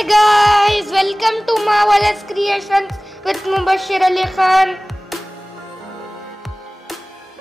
Hey guys, welcome to Marvellous Creations with Mubashir Ali Khan.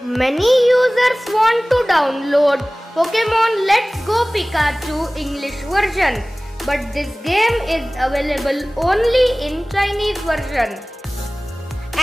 Many users want to download Pokemon Let's Go Pikachu English version, but this game is available only in Chinese version.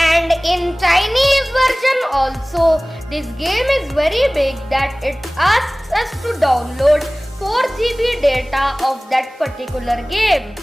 And in Chinese version also, this game is very big that it asks us to download 4 GB data of that particular game.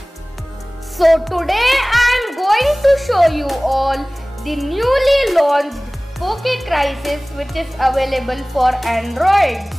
So today I am going to show you all the newly launched Poke Crisis which is available for Android.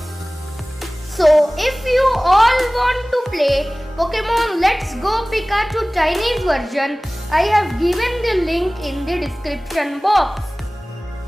So if you all want to play Pokemon Let's Go Pikachu Chinese version, I have given the link in the description box.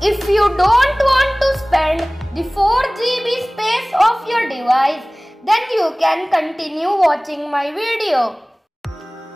If you don't want to spend the 4 GB space of your device, then you can continue watching my video.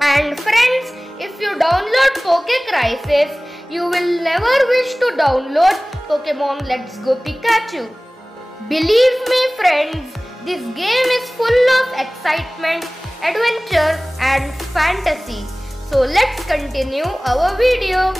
And friends, if you download Poke Crisis, you will never wish to download Pokemon Let's Go Pikachu. Believe me friends, this game is full of excitement, adventure and fantasy. So let's continue our video.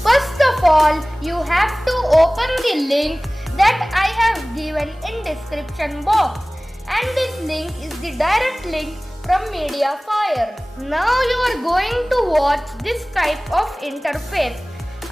First of all, you have to open the link that I have given in description box and this link is the direct link from Mediafire. Now you are going to watch this type of interface.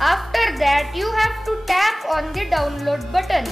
After that you have to tap on the download button.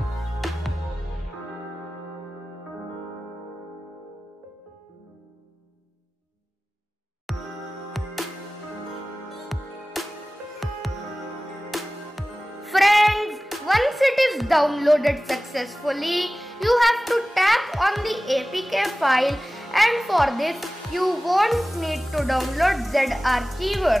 Downloaded successfully, you have to tap on the APK file and for this you won't need to download Z-Archiver.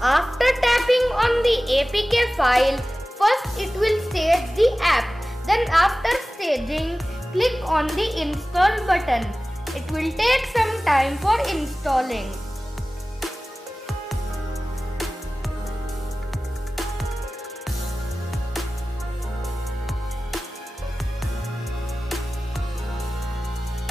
After tapping on the APK file, first it will stage the app. Then after staging, click on the install button. It will take some time for installing.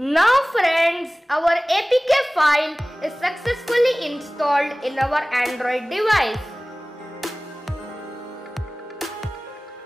Now friends, our APK file is successfully installed in our Android device.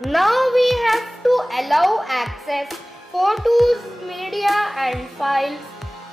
Now we have to allow access photos, media and files.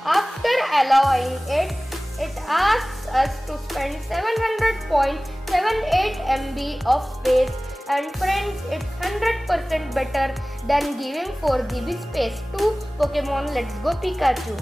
After allowing it, it asks us to spend 700.78 MB of space and friends it's 100% better than giving 4 GB space to Pokemon Let's Go Pikachu.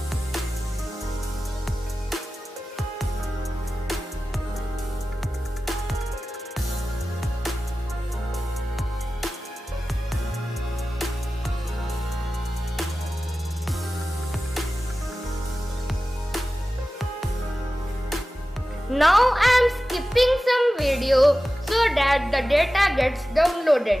Now I am skipping some video so that the data gets downloaded.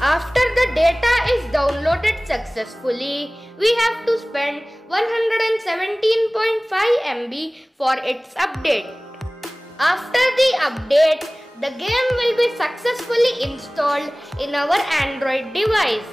After the data is downloaded successfully, we have to spend 117.5 MB for its update. After the update, the game will be successfully installed in our Android device.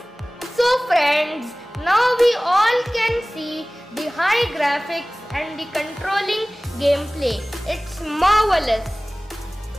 So friends, now we all can see the high graphics and the controlling gameplay. It's marvelous.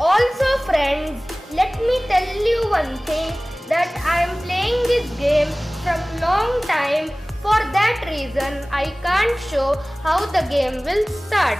Also friends, let me tell you one thing that I am playing this game from long time. For that reason, I can't show how the game will start.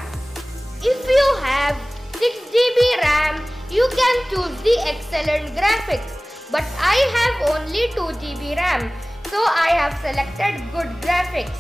If you have 6 GB RAM, you can choose the excellent graphics. But I have only 2 GB RAM, so I have selected good graphics.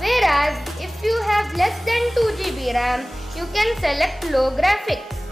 Whereas if you have less than 2 GB RAM, you can select low graphics.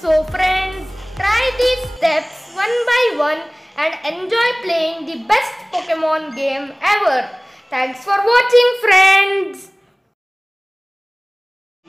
So friends, try these steps one by one and enjoy playing the best Pokemon game ever. Thanks for watching friends.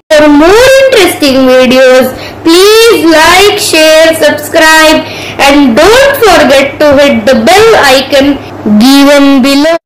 For more interesting videos, please like, share, subscribe and don't forget to hit the bell icon given below.